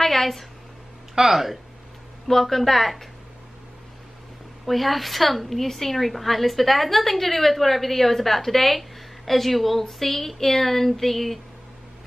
Hi guys, Hi. welcome back. We have some new scenery behind us, but that has nothing to do with what our video is about today, as you will see in the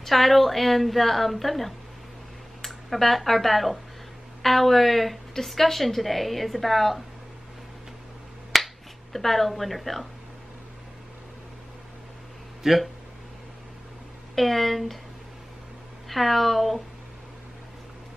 title and the um, thumbnail. Our, ba our battle. Our discussion today is about the Battle of Winterfell. Yeah. And how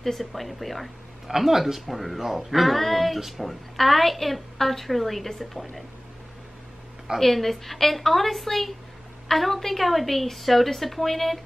disappointed we are. I'm not disappointed at all. You're the one disappointed. I am utterly disappointed I, in this. And honestly, I don't think I would be so disappointed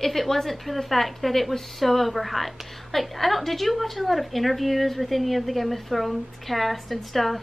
if it wasn't for the fact that it was so overhyped. Like, I don't, did you watch a lot of interviews with any of the Game of Thrones cast and stuff?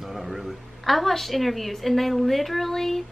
no, not really. I watched interviews and they literally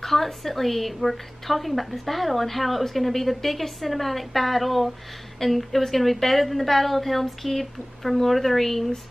constantly were talking about this battle and how it was going to be the biggest cinematic battle and it was going to be better than the Battle of Helm's Deep from Lord of the Rings.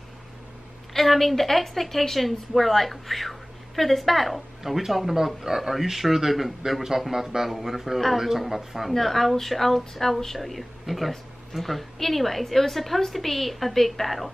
And I mean, the expectations were like whew, for this battle. Are we talking about? Are, are you sure they've been? They were talking about the Battle of Winterfell, or I are they will- talking about the final? No, I will show. I'll I will show you. Okay. Yes. Okay. Anyways, it was supposed to be a big battle.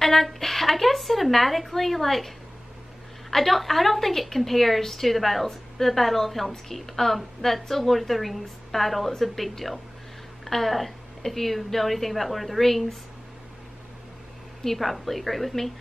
And I I guess cinematically like I don't I don't think it compares to the battles the Battle of Helm's Deep. Um that's a Lord of the Rings battle. It was a big deal. Uh if you know anything about Lord of the Rings, you probably agree with me.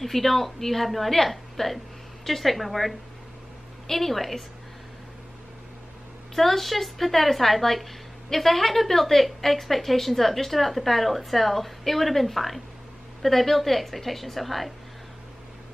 If you don't, you have no idea, but just take my word. Anyways, so let's just put that aside. Like, if they hadn't built the expectations up just about the battle itself, it would have been fine. But they built the expectations so high.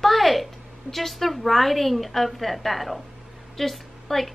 But just the writing of that battle, just like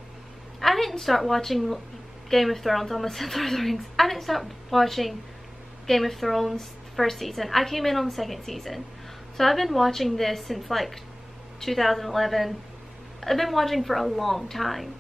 I didn't start watching Game of Thrones. Almost Lord of the Rings. I didn't start watching Game of Thrones first season. I came in on the second season, so I've been watching this since like 2011. I've been watching for a long time.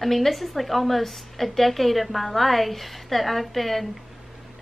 I mean, this is like almost a decade of my life that I've been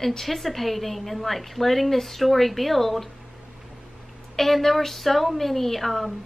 anticipating and like letting this story build. And there were so many, um,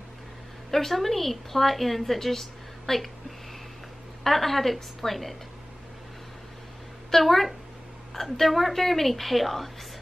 there were so many plot ends that just, like, I don't know how to explain it. There weren't, there weren't very many payoffs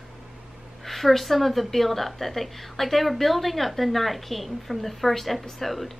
for some of the build up that they, like, they were building up the Night King from the first episode,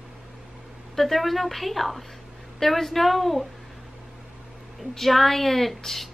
but there was no payoff. There was no giant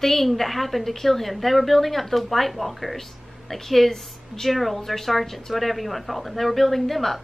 thing that happened to kill him. They were building up the White Walkers, like his generals or sergeants whatever you want to call them. They were building them up.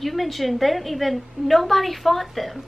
You mentioned they didn't even nobody fought them.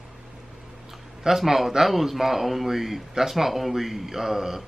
That's my. That was my only. That's my only. uh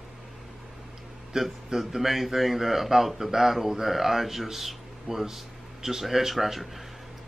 the, the the main thing that about the battle that I just was just a head scratcher.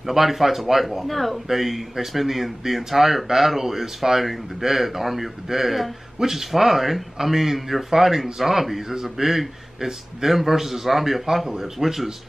Nobody fights a White Walker. No. They they spend the the entire battle is fighting the dead, the army of the dead, Yeah. which is fine. I mean, you're fighting zombies. It's a big. It's them versus a zombie apocalypse, which is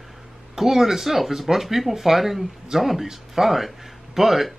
cool in itself. It's a bunch of people fighting zombies. Fine, but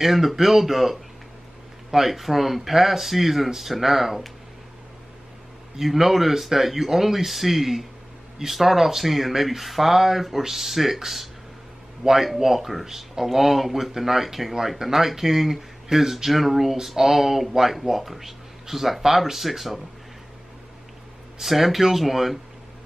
in the build up, like from past seasons to now, you notice that you only see, you start off seeing maybe five or six White Walkers along with the Night King. Like the Night King, his generals, all White Walkers. So it's like five or six of them. Sam kills one,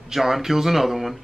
Jon kills another one,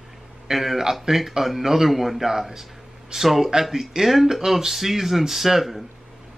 and then I think another one dies. So at the end of season seven,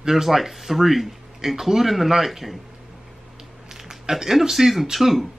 there's like three, including the Night King. At the end of season two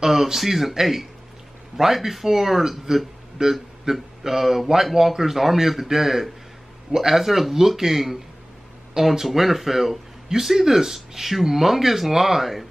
of season eight, right before the the the uh, White Walkers, the Army of the Dead, as they're looking onto Winterfell, you see this humongous line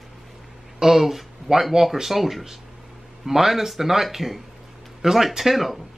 of White Walker soldiers, minus the Night King. There's like ten of them.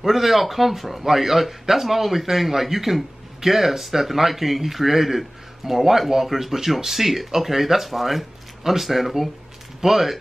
Where do they all come from? Like uh, that's my only thing. Like you can guess that the Night King he created more White Walkers, but you don't see it. Okay, that's fine, understandable. But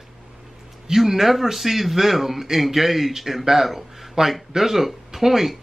you never see them engage in battle. Like there's a point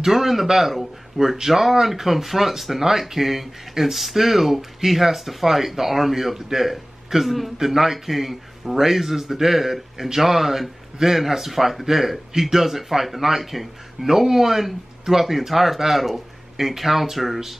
during the battle where Jon confronts the Night King and still he has to fight the army of the dead because the, the Night King raises the dead and Jon then has to fight the dead. He doesn't fight the Night King. No one throughout the entire battle encounters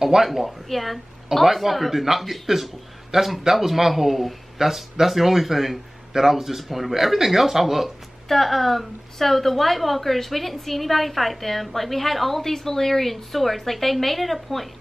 a White Walker. Yeah. A White Walker did not get physical. That's that was my whole. That's that's the only thing that I was disappointed with. Everything else I love. The um so the White Walkers, we didn't see anybody fight them. Like we had all these Valyrian swords. Like they made it a point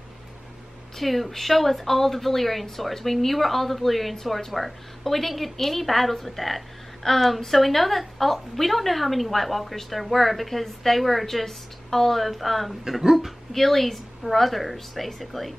to show us all the Valyrian swords. We knew where all the Valyrian swords were, but we didn't get any battles with that. Um, so we know that all we don't know how many White Walkers there were because they were just all of um, In a group. Gilly's brothers, basically,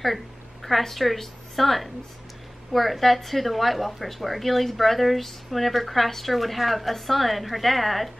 her Craster's sons. Were that's who the White Walkers were. Gilly's brothers. Whenever Craster would have a son, her dad,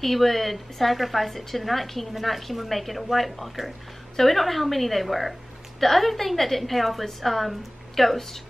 he would sacrifice it to the Night King, and the Night King would make it a White Walker. So we don't know how many they were. The other thing that didn't pay off was um, Ghost.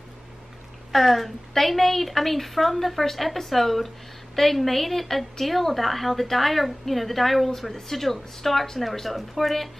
Um, they made, I mean, from the first episode, they made it a deal about how the dire, you know, the dire wolves were the sigil of the Starks and they were so important.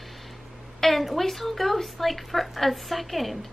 And we saw Ghost like for a second.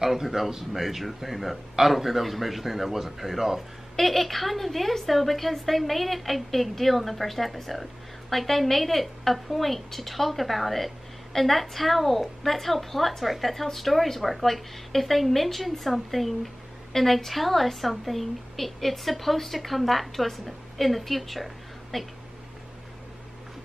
I don't think that was a major thing that I don't think that was a major thing that wasn't paid off. It, it kind of is though because they made it a big deal in the first episode. Like they made it a point to talk about it. And that's how that's how plots work. That's how stories work. Like if they mention something and they tell us something, it, it's supposed to come back to us in the in the future. Like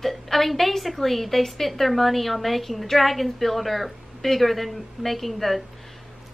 the, I mean basically they spent their money on making the dragons builder bigger than making the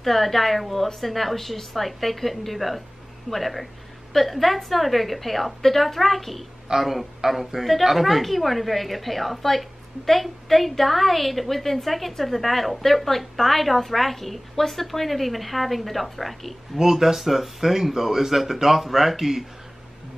the dire wolves and that was just like they couldn't do both. Whatever. But that's not a very good payoff. The Dothraki I don't I don't think the I don't Dothraki think weren't a very good payoff. Like they they died within seconds of the battle. They're like bye Dothraki. What's the point of even having the Dothraki? Well, that's the thing though, is that the Dothraki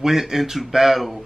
went into battle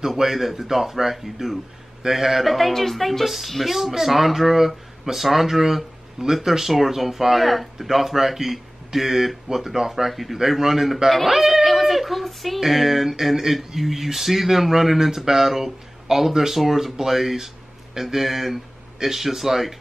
the way that the Dothraki do. They had But they um, just- they just Mas- killed them Missandra, Missandra lit their swords on fire. Yeah. The Dothraki did what the Dothraki do. They run into battle. it was, it was a cool scene. and and it you you see them running into battle, all of their swords ablaze, and then it's just like,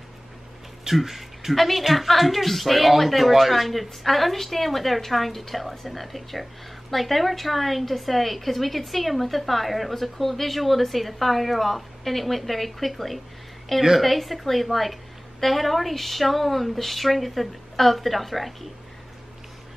toosh, toosh. I mean, toosh, I understand like what they the were lights. trying to. I understand what they were trying to tell us in that picture. Like they were trying to say, because we could see them with the fire, and it was a cool visual to see the fire go off, and it went very quickly. And it was basically like they had already shown the strength of, of the Dothraki.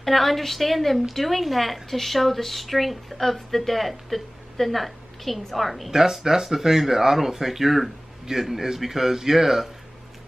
And I understand them doing that to show the strength of the dead, the the Night King's army. That's that's the thing that I don't think you're getting is because yeah,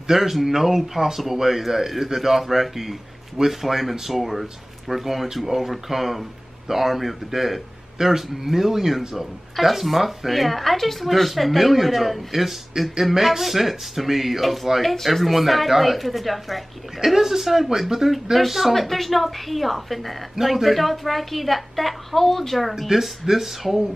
there's no possible way that the Dothraki with flaming swords were going to overcome the army of the dead. There's millions of them. I That's just- my thing. Yeah, I just wish There's that they millions would of them. It's it, it makes would- sense to me of like it's everyone a that died. for the Dothraki to go. It is a sad way, but there, there's, There's, so no, there's no payoff in that. No, like the Dothraki, that that whole journey. this this whole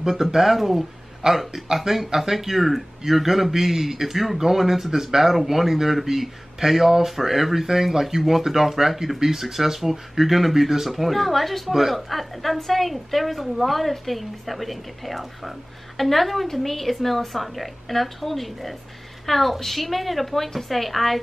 but the battle I, I think I think you're you're gonna be if you're going into this battle wanting there to be payoff for everything like you want the Dothraki to be successful you're gonna be disappointed. no, I just want but- to. I, I'm saying there was a lot of things that we didn't get payoff from. Another one to me is Melisandre, and I've told you this, how she made it a point to say I,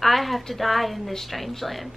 I have to die in this strange land.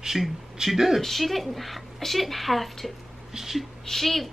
She she did. She didn't. She didn't have to. She she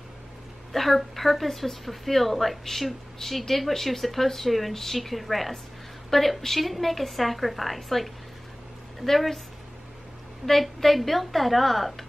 her purpose was fulfilled like she she did what she was supposed to and she could rest but it she didn't make a sacrifice. Like there was they they built that up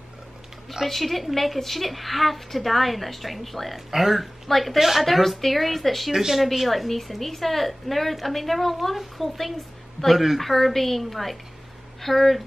but she didn't make it she didn't have to die in that strange land. Her like there Sh- there her- was theories that she was gonna be like Nissa Nissa and there was, I mean there were a lot of cool things like it- her being like her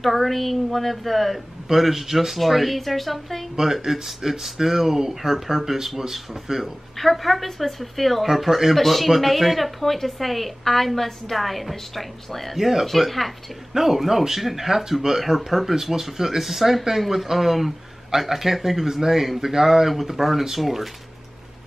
burning one of the but it's just like trees or something but it's it's still her purpose was fulfilled. her purpose was fulfilled, Her pur- and- but, but- she but made thing- it a point to say, "I must die in this strange land." Yeah, she but- didn't have to. No, no, she didn't have to, but her purpose was fulfilled. It's the same thing with um I, I can't think of his name, the guy with the burning sword.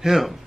Him.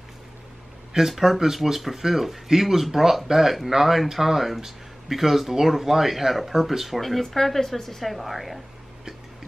His purpose was fulfilled. He was brought back nine times because the Lord of Light had a purpose for And him. his purpose was to save Arya.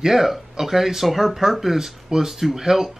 Yeah. Okay. So her purpose was to help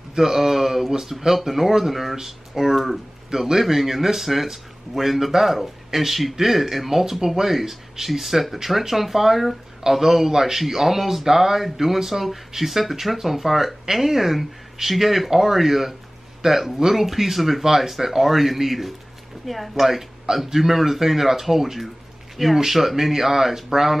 the uh was to help the Northerners or the living in this sense win the battle, and she did in multiple ways. She set the trench on fire. Although like she almost died doing so, she set the trench on fire, and she gave Arya that little piece of advice that Arya needed. Yeah. Like, uh, do you remember the thing that I told you? you Yeah. will shut many eyes, brown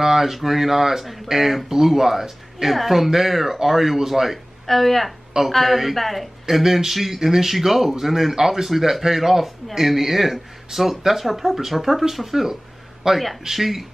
eyes, green eyes, And black. and blue eyes. Yeah. And from there, Arya was like, Oh yeah. Okay. And then she and then she goes, and then obviously that paid off Yeah. in the end. So that's her purpose. Her purpose fulfilled. Like Yeah. she,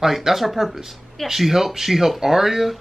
like that's her purpose. Yeah. She helped. She helped Arya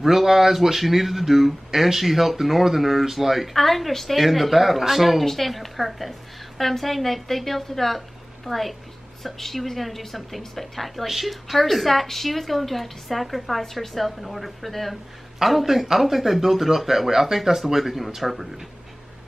realize what she needed to do, and she helped the Northerners. Like I understand in the her- battle, I so- understand her purpose, but I'm saying that they built it up like so she was going to do something spectacular. Like She her sac, she was going to have to sacrifice herself in order for them. I don't think I don't think they built it up that way. I think that's the way that you interpreted it.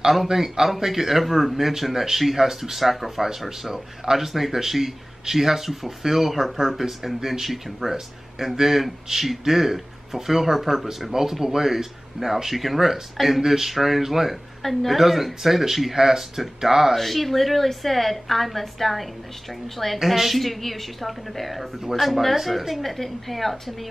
I don't think I don't think it ever mentioned that she has to sacrifice herself. I just think that she she has to fulfill her purpose and then she can rest. And then she did fulfill her purpose in multiple ways. Now she can rest in this strange land. Another, It doesn't say that she has to die. She literally said, "I must die in this strange land," And as she- do you. She was talking to Varys. The way Another says. thing that didn't pay out to me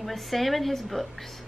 was Sam and his books.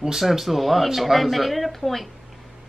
well, Sam's still alive, He so how they made it a point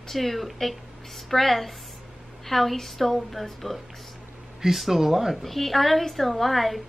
to express how he stole those books. He's still alive though. He, I know he's still alive,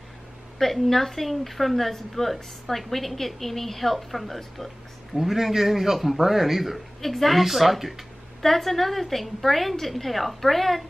but nothing from those books. Like we didn't get any help from those books. Well, we didn't get any help from Bran either. Exactly. And he's psychic. That's another thing. Bran didn't pay off. Bran,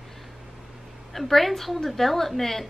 Bran's whole development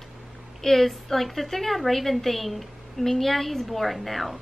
is like the three-eyed raven thing. I mean, yeah, he's boring now,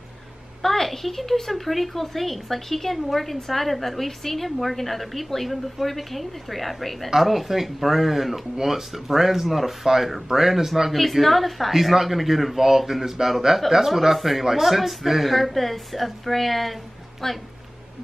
but he can do some pretty cool things. Like he can warg inside of it. We've seen him warg in other people even before he became the three-eyed raven. I don't think Bran wants that. Bran's not a fighter. Bran is not going to He's get. not a fighter. He's not going to get involved in this battle. That But that's what, I was- think. Like what since was then, the purpose of Bran, like,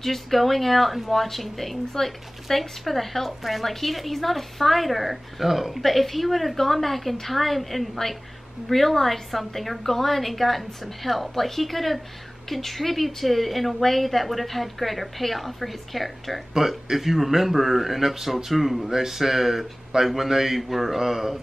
just going out and watching things? Like, thanks for the help, Bran. Like, he he's not a fighter, no. but if he would have gone back in time and like realized something or gone and gotten some help, like he could have contributed in a way that would have had greater payoff for his character. But if you remember in episode two, they said like when they were uh,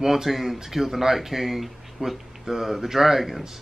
wanting to kill the Night King with the the dragons,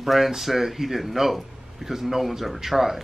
Bran said he didn't know because no one's ever tried.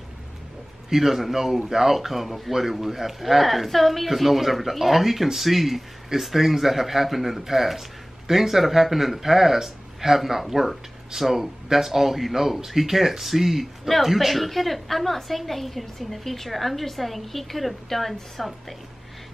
He doesn't know the outcome of what it would have to Yeah, happen so, I mean, because no one's could- ever done. yeah. All he can see is things that have happened in the past. Things that have happened in the past have not worked. So that's all he knows. He can't see the no, future. but he could have. I'm not saying that he could have seen the future. I'm just saying he could have done something.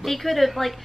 he could have like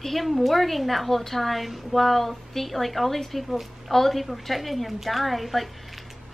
him working that whole time while the like all these people, all the people protecting him died. Like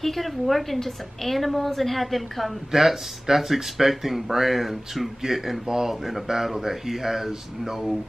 he could have warged into some animals and had them come. that's that's expecting Bran to get involved in a battle that he has no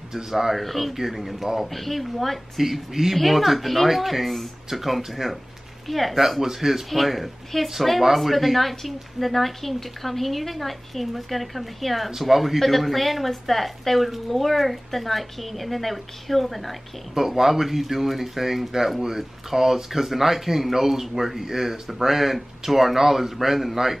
desire He- of getting involved in. He wants. He he He wanted not- the he Night wants- King to come to him. Yes. That was his He- plan. his So plan why was would for the he- night king, the night king to come. He knew the night king was going to come to him. So why would he but the plan was that they would lure the night king and then they would kill the night king. But why would he do anything that would cause? Because the Night King knows where he is. The Bran, to our knowledge, the Bran and the Night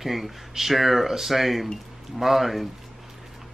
King share a same mind.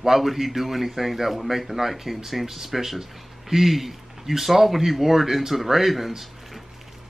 Why would he do anything that would make the Night King seem suspicious? He, you saw when he warged into the Ravens,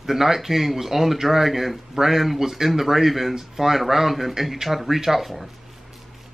the Night King was on the dragon. Bran was in the Ravens, flying around him, and he tried to reach out for him,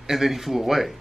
and then he flew away.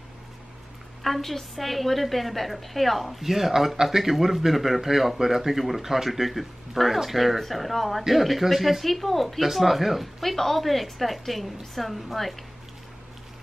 I'm just saying it would have been a better payoff. Yeah, I, I think it would have been a better payoff, but I think it would have contradicted Bran's character. think so at all. I think Yeah, it- because because people people That's not him. we've all been expecting some like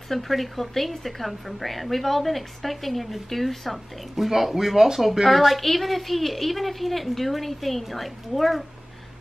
some pretty cool things to come from Bran. We've all been expecting him to do something. We've all, we've also been Or like even if he even if he didn't do anything like war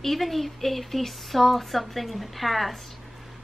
even if if he saw something in the past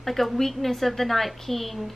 like a weakness of the Night King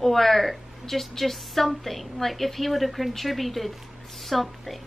or just just something like if he would have contributed something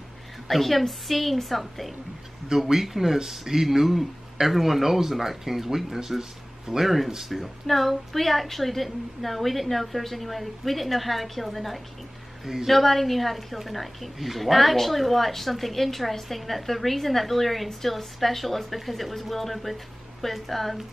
like The- him seeing something the weakness. He knew everyone knows the Night King's weakness is Valyrian steel. No, we actually didn't know. We didn't know if there was any way. To, we didn't know how to kill the Night King. He's Nobody knew how to kill the Night King. He's a And I actually Walker. watched something interesting that the reason that Valyrian steel is special is because it was wielded with with um,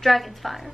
dragon's fire.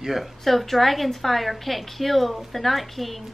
Yeah, So if dragon's fire can't kill the Night King,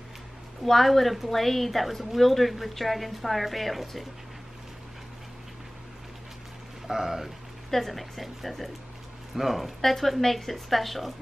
why would a blade that was wielded with dragon's fire be able to? uh, Doesn't make sense, does it? no. That's what makes it special.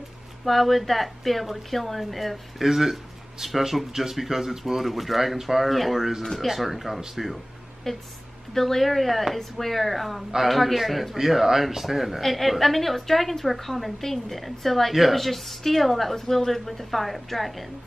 Why would that be able to kill him if Is it special just because it's wielded with dragon's fire, Yeah. or is it a Yeah. certain kind of steel? it's Valyria is where um, I Targaryens understand. were. Yeah, from. I understand that. And, and I mean, it was dragons were a common thing then. So like, Yeah. it was just steel that was wielded with the fire of dragons,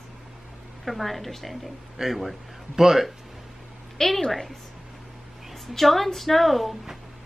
from my understanding. anyway, but Anyways, Jon Snow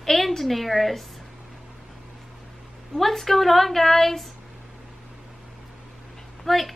and Daenerys. What's going on, guys? Like,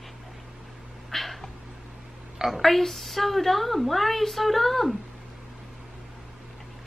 Don't. are you so dumb? Why are you so dumb?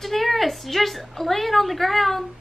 Daenerys, just laying on the ground.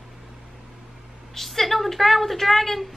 Just sitting on the ground with a dragon.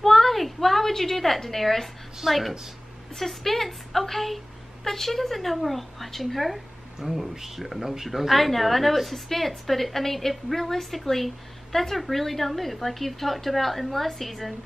Why? Why would you do that, Daenerys? Like, sense. suspense, okay, but she doesn't know we're all watching her. No, she, no, she doesn't. I know, I know it's suspense, but it, I mean, if realistically, that's a really dumb move. Like you've talked about in last season,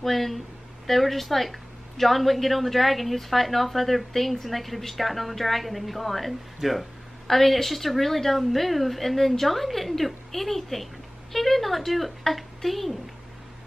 when they were just like, Jon wouldn't get on the dragon, he was fighting off other things, and they could have just gotten on the dragon and gone. Yeah, I mean, it's just a really dumb move, and then Jon didn't do anything. He did not do a thing.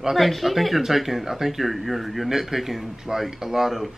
I Like, think I think you're taking. I think you're you're you're nitpicking like a lot of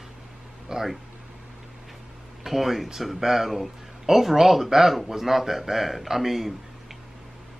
like points of the battle. Overall, the battle was not that bad. I mean,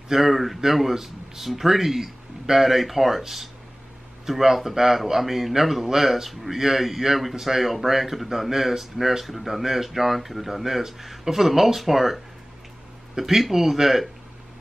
there there was some pretty bad A parts throughout the battle. I mean, nevertheless, yeah, yeah, we can say, oh, Bran could have done this, Daenerys could have done this, Jon could have done this, but for the most part, the people that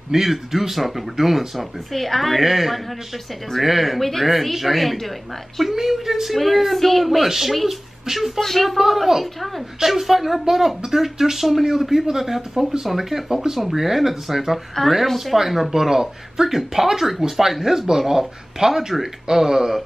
needed to do something were doing something. See, I Brienne, 100% disagree. Brienne, we didn't Brienne, see Jaime. Brienne doing much. What do you mean we didn't see We Brienne see- doing we- much? She we- was she was fighting She her butt off. times, She was fighting her butt off, but there's there's so many other people that they have to focus on. They can't focus on Brienne at the same time. I Brienne was fighting her butt off. Freaking Podrick was fighting his butt off. Podrick, uh,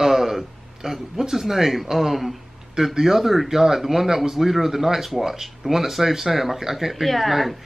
uh, uh what's his name? Um, the the other guy, the one that was leader of the Night's Watch, the one that saved Sam. I, I can't think yeah. of his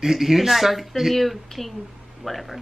name. He, he the, night- sac- the he- new king, whatever.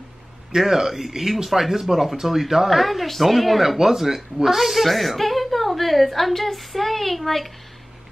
Yeah, he, he was fighting his butt off until he died. I The only one that wasn't was I Sam. understand all this. I'm just saying, like,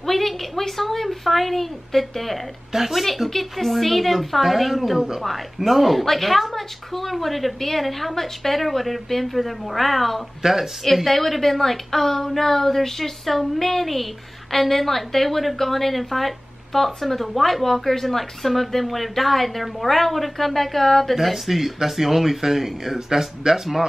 we didn't get, we saw him fighting the dead. That's we didn't get to see them the fighting battle, the though. white. No, Like, how much cooler would it have been, and how much better would it have been for their morale That's if the, they would have been like, oh no, there's just so many, and then like they would have gone in and fight fought some of the White Walkers, and like some of them would have died, and their morale would have come back up, and That's then the that's the only thing is that's that's my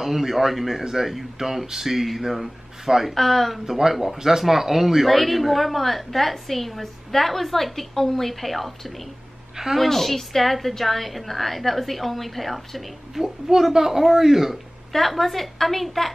only argument is that you don't see them fight um. the White Walkers. That's my only argument. Lady. Mormont, that scene was that was like the only payoff to me How? when she stabbed the giant in the eye. That was the only payoff to me. Wh- what about Arya? That wasn't. I mean that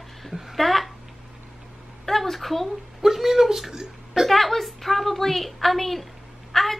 that that was cool, What do you mean that was? but that was probably. I mean, I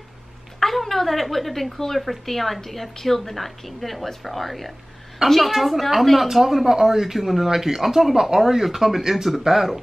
I don't know that it wouldn't have been cooler for Theon to have killed the Night King than it was for Arya. I'm she not talking. I'm not talking about Arya killing the Night King. I'm talking about Arya coming into the battle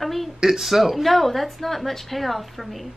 I mean, itself. no, that's not much payoff for me.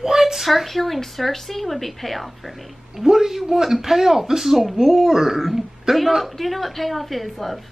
What? Her killing Cersei would be payoff for me. What do you want in payoff? This is a war. They're Do you not. know? Do you know what payoff is, love?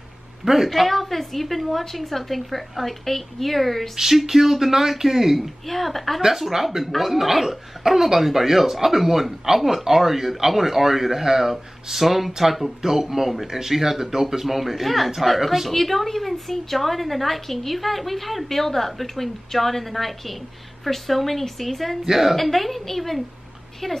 Babe, I- Payoff is you've been watching something for like eight years. she killed the Night King. Yeah, but I don't. That's what I've been wanting. I, want don't, I don't know about anybody else. I've been wanting. I want Arya. I wanted Arya to have some type of dope moment, and she had the dopest moment in the entire but, episode. like you don't even see Jon and the Night King. You've had we've had a build up between Jon and the Night King for so many seasons. Yeah. and they didn't even hit a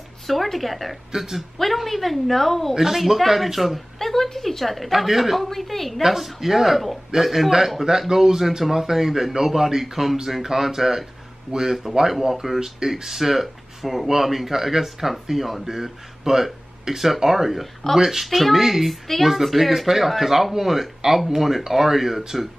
sword together. Th- th- We don't even know. They I just mean, looked at was- each other. They looked at each other. That I was the it. only thing. That was yeah, horrible. That- That's and that, horrible. but that goes into my thing that nobody comes in contact with the White Walkers except for well, I mean, I guess kind of Theon did, but except Arya, Oh, which to me Theon's- was the biggest payoff because I wanted I wanted Arya to.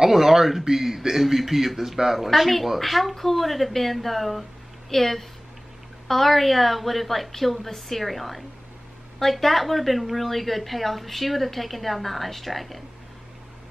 I wanted Arya to be the MVP of this battle, and I she mean, was. how cool would it have been though if Arya would have like killed Viserion? Like that would have been really good payoff if she would have taken down the Ice Dragon.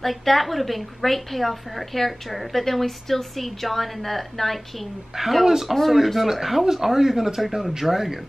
Like that would have been great payoff for her character, but then we still see Jon and the Night King. How is Arya to gonna? sword. How is Arya gonna take down a dragon?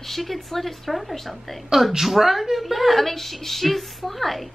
She could slit its throat or something. A dragon? Yeah, I mean she she's sly.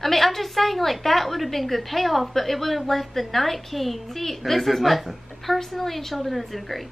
I mean, I'm just saying, like that would have been good payoff, but it would have left the Night King. See, And this is what nothing. personally, and Sheldon doesn't agree.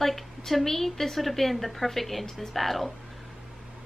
Like to me, this would have been the perfect end to this battle.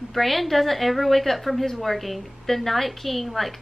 Bran doesn't ever wake up from his warging. The Night King, like,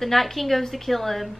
the Night King goes to kill him.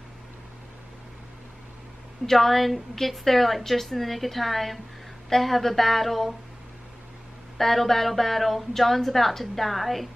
Jon gets there like just in the nick of time. They have a battle. battle, battle, battle. Jon's about to die.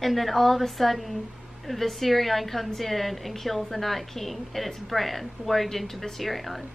And then all of a sudden, Viserion comes in and kills the Night King, and it's Bran warged into Viserion.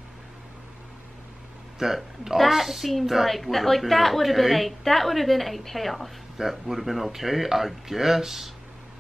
That That seems that like that, like that would have been a that would have been a payoff. That would have been okay, I guess.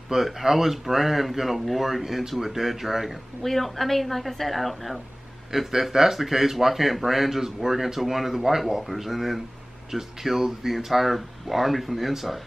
But how is Bran gonna warg into a dead dragon? We don't. I mean, like I said, I don't know. If if that's the case, why can't Bran just warg into one of the White Walkers and then just kill the entire army from the inside?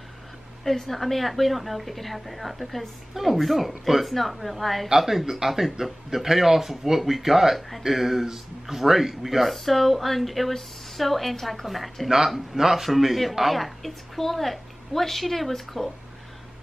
It's not. I mean, we don't know if it could happen or not because No, we don't, but- it's not real life. I think the, I think the the payoff of what we got is great. We got so un. It was so anticlimactic. not not for me. It, yeah, it's cool that what she did was cool,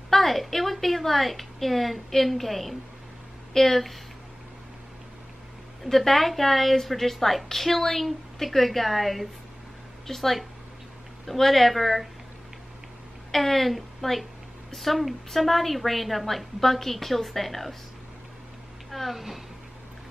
but it would be like in in Endgame if the bad guys were just like killing the good guys, just like whatever, and like some somebody random like Bucky kills Thanos. Um,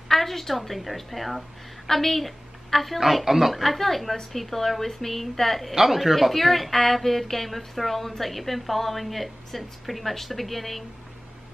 I just don't think there's payoff. I mean, I feel like I'm not- I feel like most people are with me that I don't like, care about if the you're an avid Game of Thrones, like you've been following it since pretty much the beginning.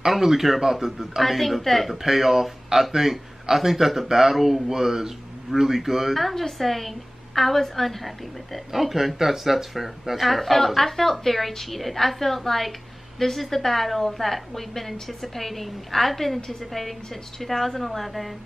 I don't really care about the, the I, I mean think the, that- the, the payoff. I think I think that the battle was really good. I'm just saying, I was unhappy with it. Okay, that's that's fair. That's I fair. felt wasn't. I, felt very cheated. I felt like this is the battle that we've been anticipating. I've been anticipating since 2011,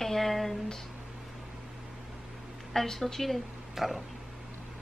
and I just feel cheated. I don't.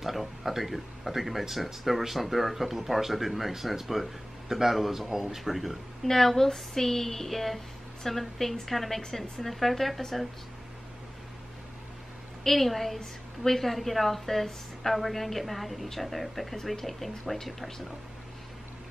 I don't. I think it. I think it made sense. There were some. There are a couple of parts that didn't make sense, but the battle as a whole was pretty good. Now we'll see if some of the things kind of make sense in the further episodes. Anyways, we've got to get off this, or we're gonna get mad at each other because we take things way too personal.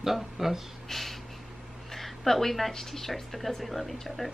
No, that's But we match T-shirts because we love each other.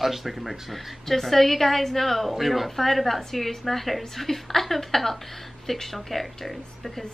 I just think it makes sense. Just Okay. so you guys know, we Anyway. don't fight about serious matters. We fight about fictional characters because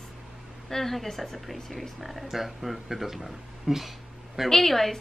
eh, I guess that's a pretty serious matter. Yeah, it doesn't matter. anyway, Anyways,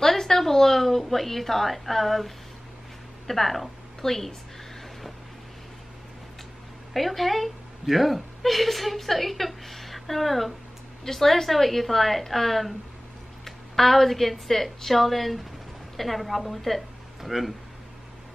let us know below what you thought of the battle, please. Are you okay? yeah, you seem so you. I don't know. Just let us know what you thought. Um, I was against it. Sheldon didn't have a problem with it. I didn't.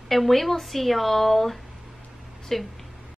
And we will see y'all soon.